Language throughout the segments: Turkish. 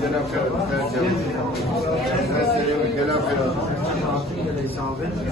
Selam selam selam.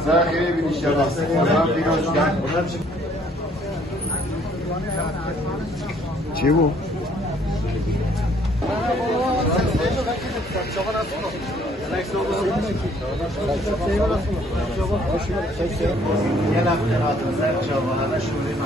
Zahire bin inşallah. Allah'ım bir hoş geldin. Çevo. Gel haftına çabalara şurayı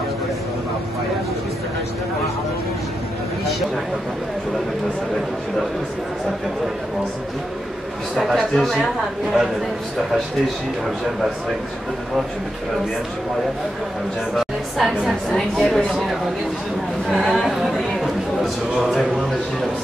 yapmaya. استحشتيشي هذا استحشتيشي همجان بسرك جدا دماغ شو بتفرد بيان شمايا همجان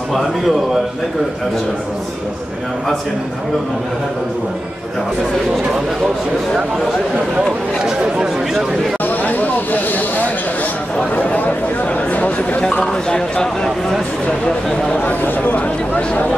Ama amigo var, ne kadar yapacağız? Yani Asya'nın amigo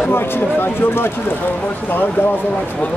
Makine, sanki o makine. Daha devasa makine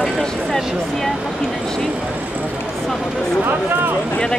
ateş servisiye kapıyla şey sabırlı ya da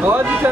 Vodka.